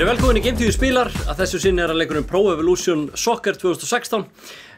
Verið velkomin í Game TV spilar. Að þessu sinni er að leikurinn Pro Evolution Soccer 2016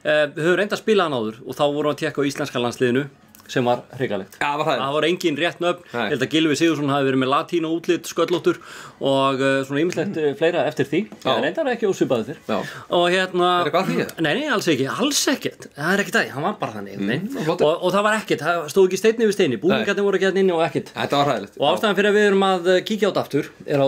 eh, Við höfum reynda að spila hann áður og þá vorum við að tekka á íslenska landsliðinu sem var hrigalegt Já, var það? Það var engin rétt nöfn, Nei. ég held að Gilvi Sigursson hafi verið með latínu útlit, sköllóttur og uh, svona ýmislegt uh, fleira eftir því. Það reyndar ekki ósvipaði þér Já. Og hérna Er eitthvað að því, eða? Nei, nei, alls ekki, alls ekkert Það er ekkert að því, hann var bara þannig mm, flottur. og, og það var ekkert, það stóð ekki steinni við steini Búningarnir voru ekki hérna inni og ekkert Þetta var hræðilegt. Og ástæðan fyrir að við erum að eh, kíkja á þetta aftur er á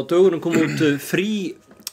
dögunum koma út eh, frí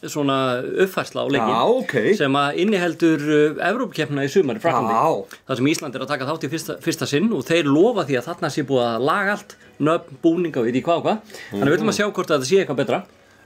svona uppfærsla á leikin Já, ok. sem að inniheldur uh, Evrópkeppna í sumar í Fraklandi Já. þar sem Ísland er að taka þátt í fyrsta, fyrsta sinn og þeir lofa því að þarna sé búið að laga allt nöfn, búninga og veit í hvað og hvað þannig við viljum að sjá hvort að þetta sé eitthvað betra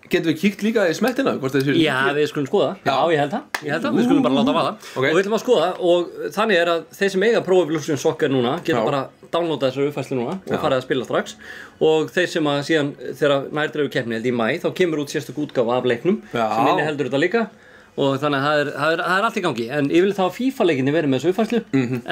Getum við kíkt líka í smettina? Já, við skulum skoða, já, ég held það, ég held það, við skulum bara láta vaða Ok. og við viljum að skoða og þannig er að þeir sem eiga Evolution Soccer núna geta Já. bara downloada þessar uppfæslu núna og farið að spila strax og þeir sem að síðan þegar nærdreifu keppni held í mæ þá kemur út sérstök útgáfa af leiknum Já. sem inni heldur þetta líka og þannig að það er, það er, það er allt í gangi. En ég vil þá að FIFA leikinni verið með þessu uppfæslu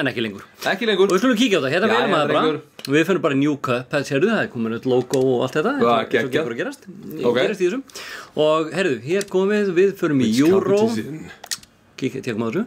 en ekki lengur. Ekki lengur. og við skulum kíkja á það, hérna að það drengur. bara. við finnum bara New Cup, það sérðu það er komin út logo og allt þetta. Og geggjað. gengur að gerast, Ok. gerast í þessum og herðu, hér komum við, við förum í Euro. Competition. kíkja, tekum á þessu.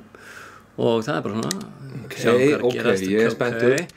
Og það er bara svona. Ok, er ok, gerast. ég er Ok, spenntur.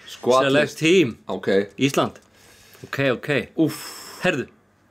Select team, Ok. Ísland. Ok, ok, herðu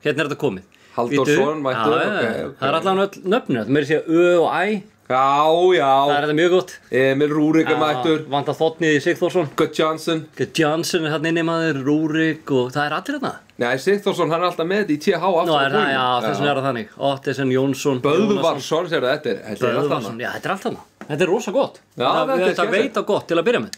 hérna er þetta komið Halldórsson Bíddu. mættur, Já, ok, já, ok. það er allan öll nöfnir, það meiri sé Ö og Æ Já, það já. er þetta mjög gott Emil Rúrik er mættur. vant að þotnið í Sigþórsson Gutt Johnson. Johnson er hann inni maður, Rúrik og það er allir hérna Nei, Sigþórsson, hann er alltaf með þetta í TH aftur Nú er það, já, þess vegna er það þannig Ottesen, Jónsson Böðvarsson, sér þetta er. Þetta er alltaf er þarna Þetta er rosa gott. Já, Þetta, þetta er veit á gott til að byrja með.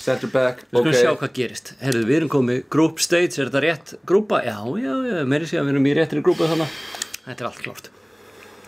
Center back, Við skulum ok. sjá hvað gerist. Herðu, við erum komið group stage, er þetta rétt grúpa? Já, já, já, meiri sé að við erum í réttri grúpa þannig Þetta er allt klárt.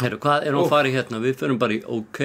Herðu, hvað við að fara í hérna? Við förum bara í OK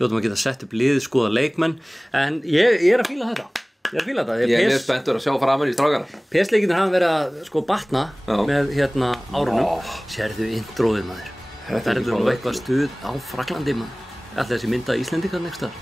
Hljóðum að geta sett upp liðið, skoða leikmenn. En ég, ég er að fíla þetta. Ég er fíla þetta. Ég er mjög spenntur að sjá framan í strákana. PS-leikinir hafa verið að sko batna Já. með hérna árunum. Sérðu intróið maður. Þetta er nú eitthvað stuð á Fraklandi maður Alltaf þessi mynda Íslendingar next þar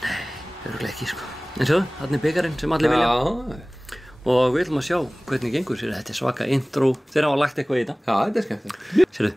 Nei, örgulega ekki sko. En svo, hann er byggarinn sem allir vilja. Já, Og við ætlum að sjá hvernig gengur sér Þetta er svaka intro, þeir hafa lagt eitthvað í þetta. Já, þetta er skemmt. Sérðu,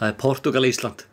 það er Portugal Ísland.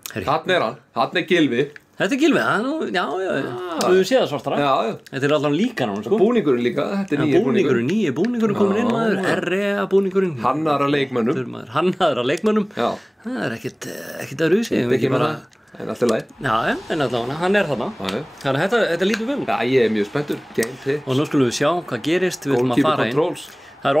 Hann er hann, hann er Gilvi. Þetta er Gilvið, það er nú, já, já, já. Við höfum séð það svartara. Já, já. Þetta er allan líka náttúrulega sko. Búningurinn líka, þetta er nýja búningur. búningurinn, nýji búningurinn komin inn maður. REA búningurinn. Hannar að leikmönnum. Að leikmönnum. Já, það er ekkert, ekkert að rusi þetta er ekki það. En allt er læg. já, en allavega, hann er þarna þannig að þetta, þetta lítur vel Já, ég er mjög spenntur. Game tip. og nú skulum við sjá hvað gerist við ætlum að fara inn controls. það er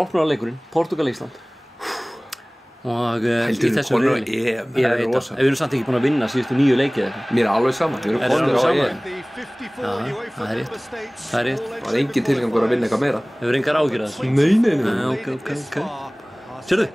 opnunarleikurinn, Portugal-Ísland og Heldur í við þessum á það ég er veit það, við erum samt ekki búin að vinna síðustu nýju leikið. Mér er alveg sama. Við erum Er konur á sama? EM. Já, það er rétt. það er rétt, Það var engin tilgangur að vinna eitthvað meira. hefur engar ágjur að þessu Nei, nei, nei. Sérðu?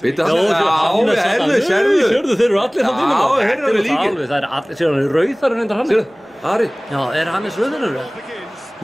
Býta það Já, herðu, sérðu Sérðu, þeir eru allir hann innan Já, þeir eru líkið Það er allir, sérðu, rauðar er hendar hann. Sérðu, Ari? Já, er hann eins rauðar eru?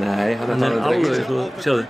Nei, hann er alveg Sérðu,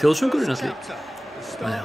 þjóðsungurinn allir? Já,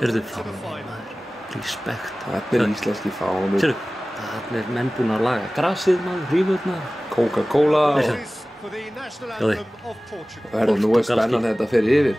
sérðu, fámið Respekt Það er íslenski fámið Sérðu, það er menn búin að laga Grassið maður, hrífurnar. Coca-Cola Sérðu, það er nú spennan þetta fyrir yfir.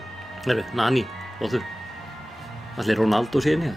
Nani, og þú? Allir Ronaldo síðan í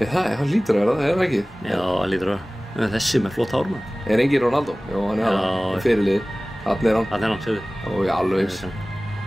það það, hann lítur að vera það, er ekki? Já, það lítur að En Þessi með flott hár maður Er engin Ronaldo? Jó, hann er Já. hann. Fyrirlið. Þannig er hann. Það er hann, sérðu Og ég alveg eins.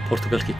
Portugalski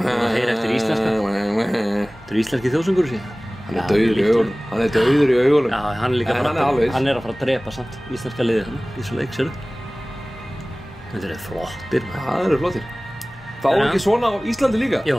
Það heyr eftir íslenska Hann Þetta er íslenski þjóðsöngur síðan er dauður í augunum. Hann er dauður í augunum. Já, hann er líka En bara hann er hann er að fara að drepa samt íslenska liðið hann í þessu leik, sérðu Þetta er flottir. Það eru flottir. Fá Já. ekki svona á Íslandi líka? Jó,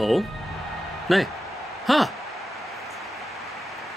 nei, ha?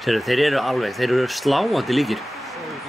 Sérðu, þeir eru alveg, þeir eru sláandi líkir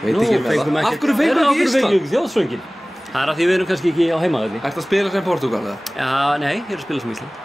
Veit ekki með það. Af hverju fengum af ekki Ísland? þjóðsvöngin? Það er að því við erum kannski ekki á heimaðalli Ætti að spila sem Portugal eða? Já, nei, ég er að spila sem Ísland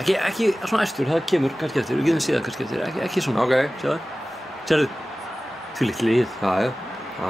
Ekki, ekki svona æstur, það kemur kannski eftir, við getum síðan kannski eftir, ekki, ekki svona Ok. Sjáðu, sérðu, því litt lið, Já, já.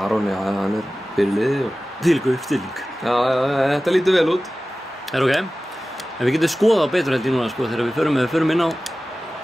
Aron, já, hann er fyrirlið og... því líka uppstilling Já, já, já, þetta lítur vel út. Það er ok En við getum skoðað betur held ég núna sko þegar við förum, við förum inn á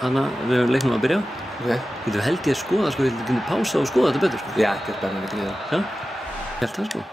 Þannig að við leiknum að byrja Ok. Getum við held ég að skoða sko, við getum pása og skoða þetta betur sko Já, spennandi til það. Já, ég held það sko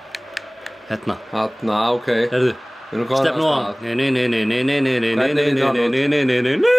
Hérna, Þarna, ok. herðu, Við erum komin stefnu á af stað. Nei, nei, nei, nei, nei, nei, nei, nei, nei, nei, nei, nei, nei, nei,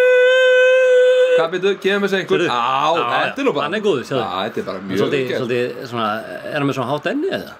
Hvað byrju, gefum við þessu einhver Sérðu? Á, þetta er nú bara hann er góður, sjáðu. Já, þetta er bara mjög gert. svolítið svona, er hann með svona hátt enni eða?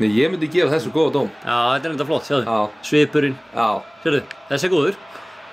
Nei, ég myndi gefa þessu góða dóm Já, þetta er enda flott, sjáðu. Já. Svipurinn, Já, sérðu, þessi er góður.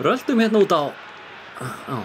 Röldum hérna út á, já,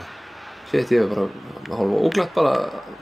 shit, ég bara hálfa óglætt bara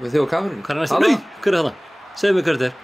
við þig og kamerun hvað er næstu? Nei, hver er það? Segðu mig hver þetta er.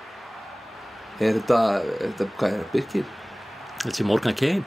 Er þetta, er þetta, hvað er það, Birkir? Þetta sé Morgan Kane.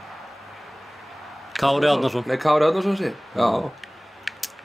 Kári Árnason, Nei, Kári Árnason sé Já,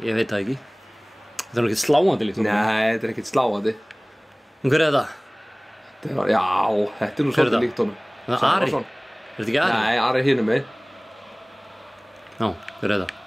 ég veit það ekki. Þetta er ekki sláandi líkt. nei, þetta er ekkert sláandi hver er þetta? Þetta er, Já, þetta er nú svolítið líkt honum Það er Ari. Er þetta ekki Ari? Nei, Ari hinum mig Já, hver er þetta?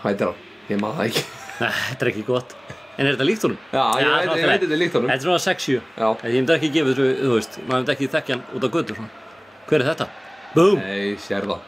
Hvað heitir hann? Ég maður það ekki þetta er ekki gott. En er þetta líkt honum? Já, ég veit, þetta er líkt honum Þetta er svona 6-7. Já, Ég myndi ekki gefa þessu, þú veist, maður myndi ekki þekkja hann út á svona. Hver er þetta? Búm! nei, sér það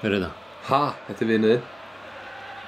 Hver er þetta? Ha, þetta er vinuðinn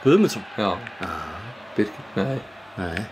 Guðmundsson? Já, Ah, Birkir, nei nei.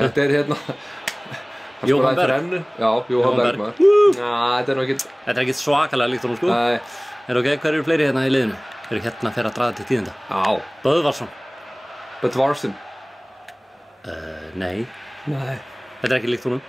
Þetta er hérna Hann Jóhann Berg. Já, Jóhann Berg þetta er ekkert Þetta er ekki svakalega líkt honum, sko. Nei, Er ok, hver eru fleiri hérna í liðinu? Er hérna að fer að draga til tíðinda? á, Böðvarsson? Böttvarsson Uh, nei, Nei þetta er ekki líkt honum.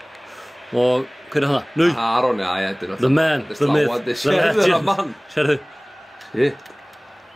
Og hver er það? Nú, Aron, já, þetta er the man, Þetta er the myth, the það legend. mann Sérðu, Shit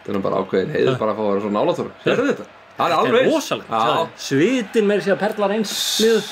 Þetta er bara ákveðin heiður bara að fá að vera svo nálatóru Sérðu þetta? Það er þetta alveg er rosalegt. Já, sjáðu. Svitin með sér perlar eins niður.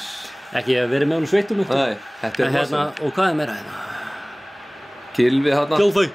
Ekki að verið með honum sveitum upp. nei, þetta er hérna, rosalegt og hvað er meira hérna? Gilvi hérna Gjóðfau.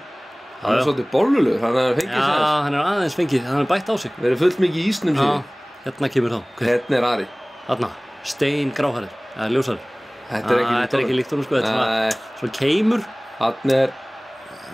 Hann er svolítið bollulegur, hann er fengið sér hann er aðeins fengið, hann er bætt á sig. Verið fullt mikið í ísnum sín hérna kemur þá. Hver? Hérna er Ari Þarna, stein gráhærir, eða ljósærir. Þetta er ekki Þetta er ekki líkt honum sko, þetta er svona, keimur, hann er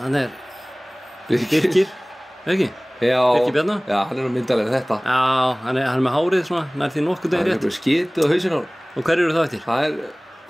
hann er Birkir, ekki? Já, Birkir Bjarna? Já, hann er nú myndalega þetta Já, hann er, hann er með hárið svona, nær því nokkuð degir er rétt. eitthvað skitið á hausinn á hann Og hverju eru það eftir? Það er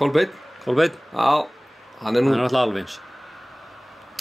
Kolbeinn Kolbeinn, Já, hann er nú hann er alltaf alveg eins.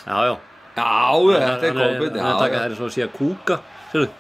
Já, já. Já, Hann þetta er hann Hann já, það er svo að sé að kúka,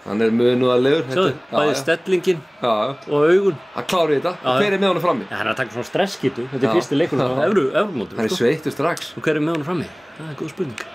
Hann er munuðalegur sérðu, bæði stellingin Já, já, og augun. hann klári þetta. Hver er með honum frammi? Já, hann er að taka svona stresskitu, þetta er fyrsti efrumótum, Hann er sko. sveittur strax. Og hver er með honum frammi? Það er góð spurning.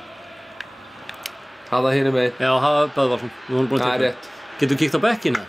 Haða hinn með Já, hafa Böðvarsson, Getur kíkt á bekkina?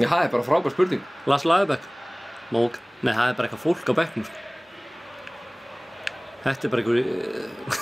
Já, það er bara frábær spurning. Lars Lagerbäck. Mók Nei, það er bara eitthvað fólk á bekknum sko. Þetta er bara einhver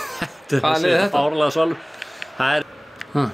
Þetta er lið er þetta? Árlega svalur Það er ha,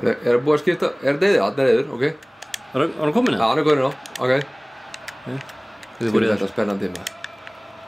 Er er það búið að skipta? Er þetta eðið? Það er eður, ok Var hann- komin Já, eða? hann er góðin á, ok Þetta Þetta er þetta spennandi maður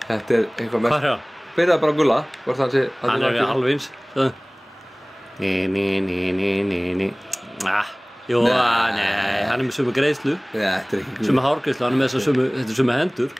Þetta er eitthvað mest Hvað er það? Byrjaði bara að gulla Hvort hann sé Hann er alveg eins. Ní, ní, ní, ní, ní, ní ah, Nei. ah, nei Hann er með sömu greiðslu Nei, þetta er ekki Sömu hárgreiðslu Hann er með þessar sömu Þetta er sömu hendur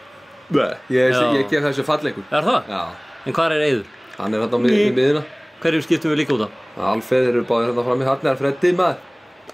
Nei, ég, Já. ég gef þessu falleikur Er það? Já, En hvað er Eyður? hann er hann á mið, í miðina Hverjum skiptum við líka út á? Alfreð eru báðir hann fram í hann er Freddi maður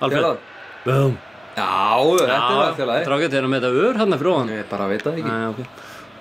Alfred. Búm Já, þetta er það Þetta að er er hann með þetta ör hann fyrir ofan? Ég bara veit það ekki Æ, ok.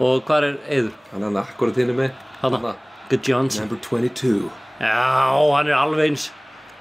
Og hvað er Eyður? Hann er hann akkurat hinn með Hanna, Good Johnson Number 22 Já, hann er alveg eins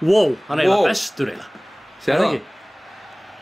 Wow, hann er Wow. bestur eiginlega Sér það það? ekki?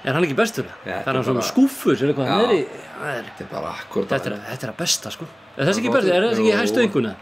Er hann ekki bestur? Já, það er hann svona skúfur sem er Já. hann er í? Það Þetta er að besta sko. Er þessi ekki bestur? Er þessi ekki hæstu ynguna?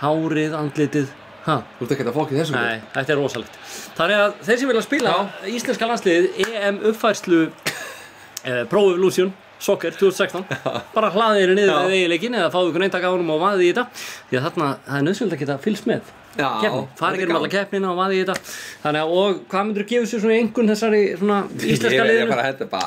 Hárið, andlitið Ha, Þú ert ekki að fokkið þessu nei, þetta er rosalegt. Þannig að þeir sem vilja spila íslenska landsliðið EM uppfærslu eh, Pro Evolution Soccer 2016 bara hlaðið er niður við eiginleikin eða fáðu ykkur eintak á honum og vaðið í þetta. Því að þarna, það er nöðsvöld að geta fylgst með keppni, farið er gerum alla keppnina og vaðið í þetta. Þannig að, og hvað myndur gefa sér svona einhvern þessari svona íslenska liðinu?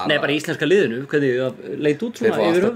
nei, bara íslenska liðinu, hvernig það leit út svona yfir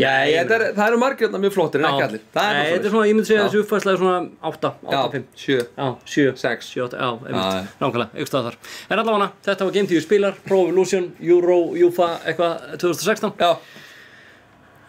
ég þetta er, það eru margir þarna mjög flottir en ekki allir. Það er þetta er svona, ég myndi segja þessu uppfærslega svona 8, 8, Já, 5 sjö. Já, 7, Sex. 7, 8, já, einmitt, nákvæmlega, stað þar En allavega, þetta var Game TV spilar, Pro Evolution, Euro, UEFA, eitthvað 2016 Já,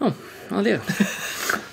Já, það er ég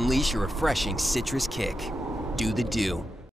Unleash your refreshing citrus kick. Do the do.